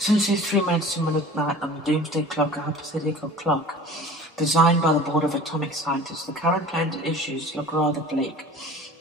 So it says three minutes to midnight on the doomsday clock, a hypothetical clock designed by the Board of Atomic Scientists. The current planet issues look rather bleak,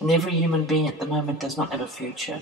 and every human being at the moment does not have a future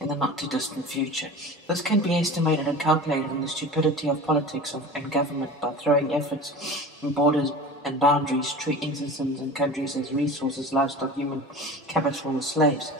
in the not too distant future. This can be estimated and calculated in the stupidity of politics of, and government by throwing efforts and borders and boundaries, treating citizens and countries as resources, livestock, human capital, or slaves.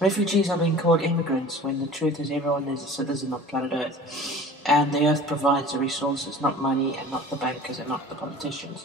Refugees are being called immigrants when the truth is everyone is a citizen of planet Earth. And the earth provides the resources, not money, and not the bankers, and not the politicians.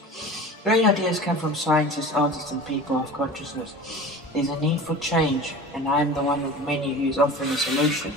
Great ideas come from scientists, artists, and people of consciousness. There's a need for change, and I am the one of many who is offering a solution,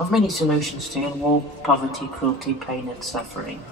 of many solutions to end war, poverty, cruelty, pain, and suffering.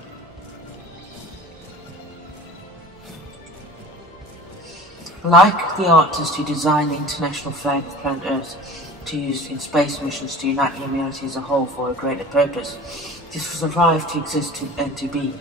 Like the artist who designed the international flag of planet Earth to use in space missions to unite humanity as a whole for a greater purpose, this was arrived to exist to, and to be.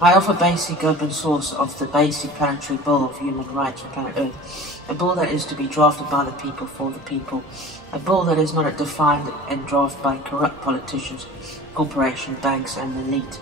I offer basic open source of the basic planetary bill of human rights for planet Earth, a bill that is to be drafted by the people for the people, a bill that is not defined and drafted by corrupt politicians, corporations, banks, and the elite.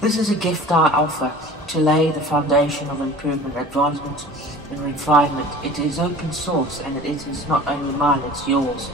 This is a gift I offer to lay the foundation of improvement, advancement, and refinement. It is open source, and it is not only mine, it's yours.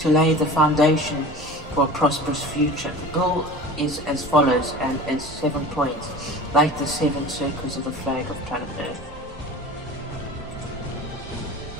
To lay the foundation for a prosperous future. The goal is as follows and as seven points, like the seven circles of the flag of planet Earth.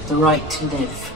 The right to live.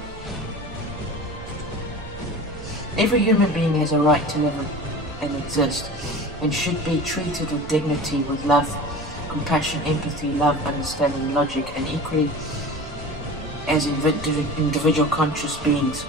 Every human being has a right to live and exist, and should be treated with dignity, with love, compassion, empathy, love, understanding, logic, and equally as individual conscious beings,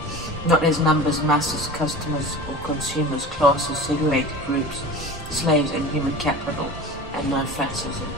not as numbers, masses, customers, or consumers, classes, segregated groups, slaves, and human capital, and no fascism.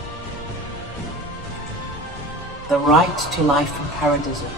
The right to life from paradism.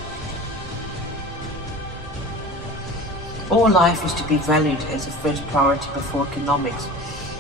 All life is to be valued as a first priority before economics.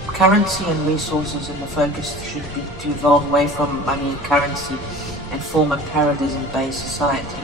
Currency and resources in the focus should be to evolve away from money and currency and form a paradism-based society.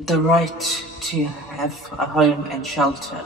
The right to have a home and shelter.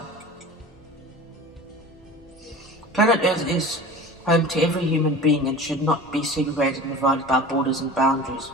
Planet Earth is home to every human being and should not be segregated and divided by borders and boundaries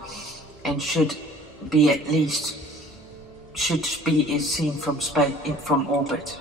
and should be at least should be seen from space from orbit.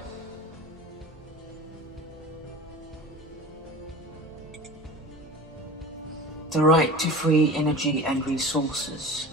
The right to free energy and resources.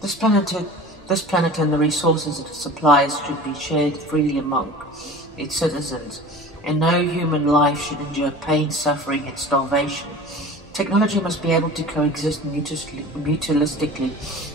This planet, this planet and the resources it supplies should be shared freely among its citizens, and no human life should endure pain, suffering, and starvation. Technology must be able to coexist mutually, mutualistically,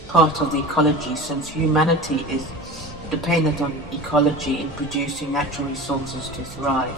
part of the ecology, since humanity is dependent on ecology in producing natural resources to thrive.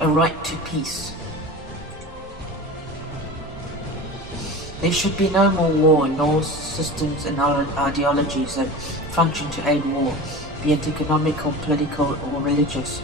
A right to peace. There should be no more war, nor systems and ideologies that function to aid war, be it economical, political, or religious.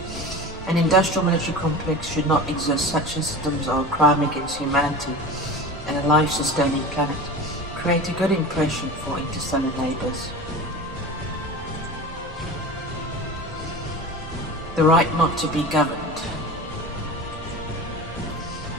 An industrial military complex should not exist. Such systems are a crime against humanity and a life-sustaining planet. Create a good impression for interstellar neighbors. The right not to be governed.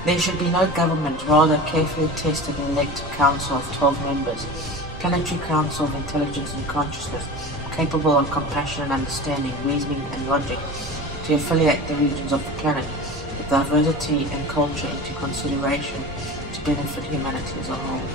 There should be no government, rather a carefully tested and elected council of 12 members, planetary council of intelligence and consciousness, capable of compassion and understanding, reasoning and logic, to affiliate the regions of the planet with diversity and culture into consideration to benefit humanity as a whole.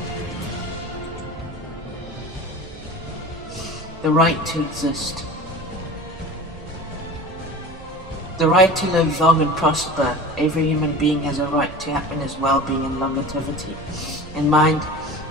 The right to exist. The right to live long and prosper. Every human being has a right to happiness, well-being and longevity. In mind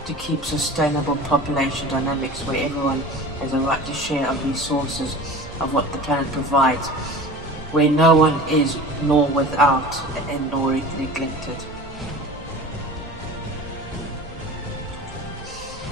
to keep sustainable population dynamics where everyone has a right to share of resources of what the planet provides, where no one is nor without and nor neglected.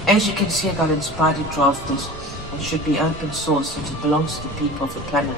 As you can see, I got inspired to draft this and should be open source since it belongs to the people of the planet,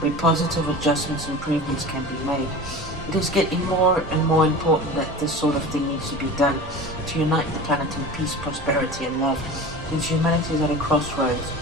where positive adjustments and improvements can be made. It is getting more and more important that this sort of thing needs to be done to unite the planet in peace, prosperity and love, Since humanity is at a crossroads,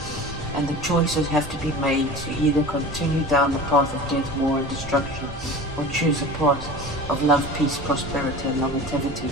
and the choices have to be made to either continue down the path of death, war, and destruction, or choose a path of love, peace, prosperity, and longevity.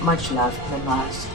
Much love, Namaste.